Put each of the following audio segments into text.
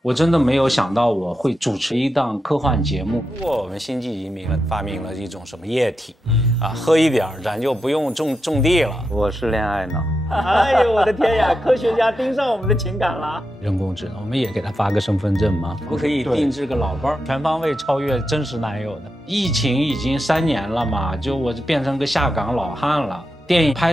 我真的没有想到我会主持一档科幻节目。如果我们星际移民了，发明了一种什么液体，啊，喝一点儿，咱就不用种种地了。我是恋爱脑，哎呦我的天呀！科学家盯上我们的情感了。人工智能，我们也给他发个身份证吗？不可以定制个老伴儿，全方位超越真实男友的。疫情已经三年了嘛，就我就变成个下岗老汉了。电影拍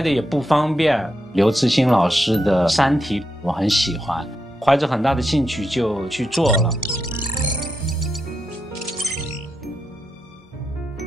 的也不方便。刘慈欣老师的《三体》，我很喜欢。怀着很大的兴趣就去做了。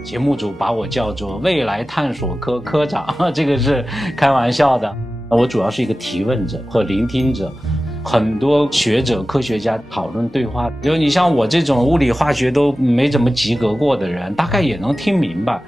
节目组把我叫做未来探索科科长，这个是开玩笑的。我主要是一个提问者和聆听者，很多学者、科学家讨论对话。就你像我这种物理、化学都没怎么及格过的人，大概也能听明白。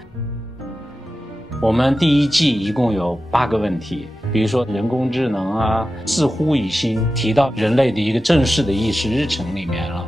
我们第一季一共有八个问题。比如说人工智能啊，似乎已经提到人类的一个正式的议事日程里面了。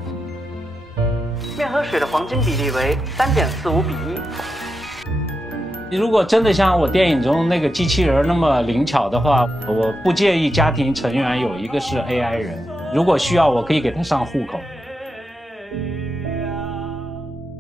面和水的黄金比例为三点四五比一。如果真的像我电影中那个机器人那么灵巧的话，我不介意家庭成员有一个是 AI 人，如果需要，我可以给他上户口。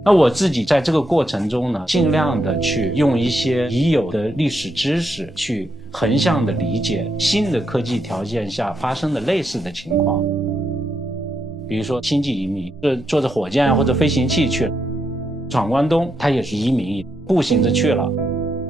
那我自己在这个过程中呢，尽量的去用一些已有的历史知识去横向的理解新的科技条件下发生的类似的情况。比如说星际移民，是坐着火箭或者飞行器去，闯关东他也是移民，步行着去了，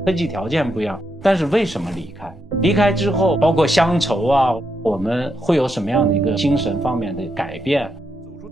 科技条件不一样，但是为什么离开？离开之后，包括乡愁啊，我们会有什么样的一个精神方面的改变？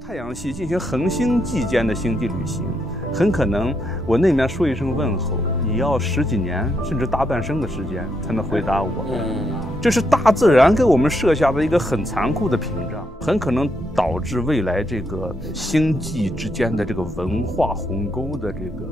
太阳系进行恒星际间的星际旅行，很可能我那面说一声问候，你要十几年甚至大半生的时间才能回答我。嗯，这是大自然给我们设下的一个很残酷的屏障，很可能导致未来这个星际之间的这个文化鸿沟的这个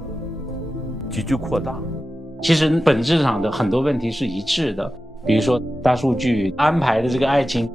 急剧扩大。其实本质上的很多问题是一致的，比如说大数据安排的这个爱情。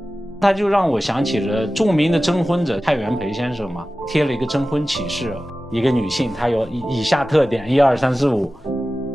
他就让我想起了著名的征婚者蔡元培先生嘛，贴了一个征婚启事，一个女性，她有以下特点，一二三四五，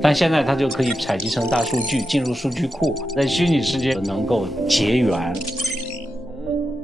但现在她就可以采集成大数据，进入数据库，在虚拟世界能够结缘。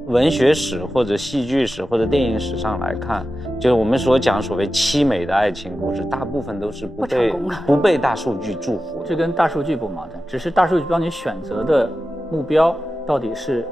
从文学史或者戏剧史或者电影史上来看，就是我们所讲所谓凄美的爱情故事，大部分都是不被不 被大数据祝福。这跟大数据不矛盾，只是大数据帮你选择的目标到底是。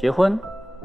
结婚，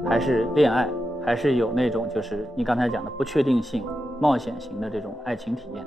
还是恋爱，还是有那种就是你刚才讲的不确定性、冒险型的这种爱情体验。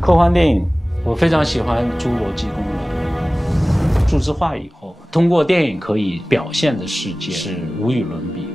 科幻电影，我非常喜欢《侏罗纪公园》。数字化以后，通过电影可以表现的世界是无与伦比。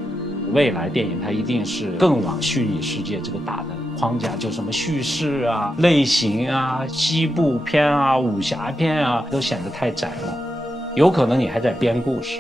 未来电影它一定是更往虚拟世界这个大的框架，就什么叙事啊、类型啊、西部片啊、武侠片啊，都显得太窄了。有可能你还在编故事，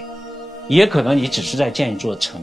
也可能你只是在建一座城。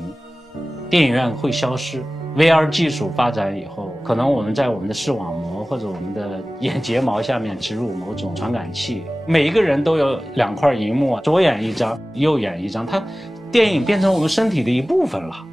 电影院会消失，VR 技术发展以后，可能我们在我们的视网膜或者我们的眼睫毛下面植入某种传感器，每一个人都有两块荧幕，左眼一张，右眼一张，它电影变成我们身体的一部分了。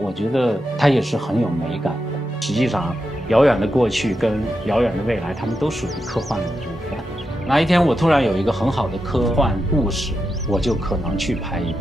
我觉得它也是很有美感的。实际上，遥远的过去跟遥远的未来，它们都属于科幻的一部分。哪一天我突然有一个很好的科幻故事，我就可能去拍一部。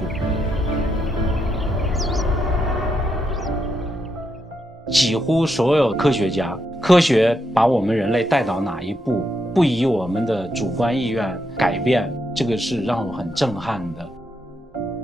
几乎所有科学家，科学把我们人类带到哪一步，不以我们的主观意愿改变，这个是让我很震撼的。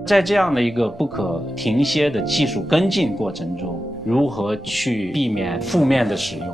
在这样的一个不可停歇的技术跟进过程中，如何去避免负面的使用？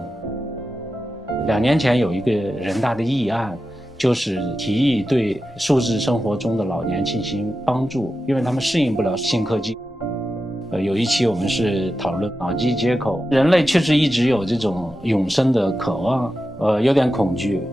两年前有一个人大的议案。就是提议对数字生活中的老年进行帮助，因为他们适应不了新科技。呃，有一期我们是讨论脑机接口，人类确实一直有这种永生的渴望，呃，有点恐惧。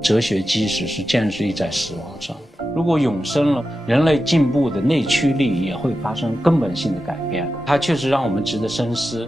哲学基石是建立在死亡上，如果永生了，人类进步的内驱力也会发生根本性的改变。它确实让我们值得深思。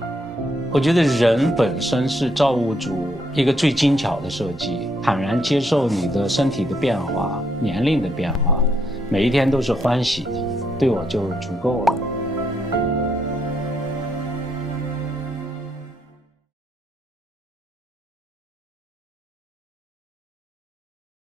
我觉得人本身是造物主一个最精巧的设计，坦然接受你的身体的变化、年龄的变化，每一天都是欢喜的，对我就足够了。